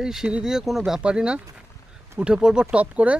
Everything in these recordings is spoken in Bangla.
এই সিঁড়ি দিয়ে কোনো ব্যাপারই না। উঠে পড়ব টপ করে।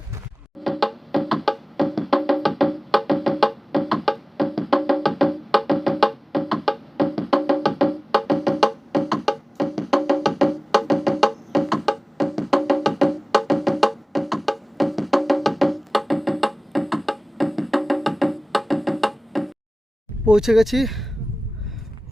পৌঁছে গেছি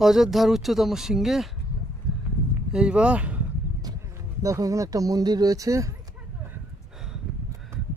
অযোধ্যার উচ্চতম শৃঙ্গে এইবার দেখো, এখানে একটা মন্দির রয়েছে।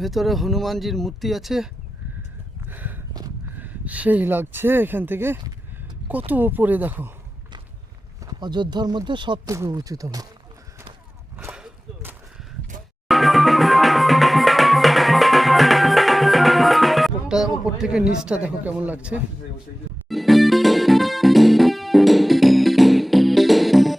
ভেতরে হনুমানজির মূর্তি আছে। সেই লাগছে এখান থেকে। কত উপরে দেখো, অযোধ্যার মধ্যে সব থেকে উঁচুতম। উপরটা, উপর থেকে নিচটা দেখো কেমন লাগছে।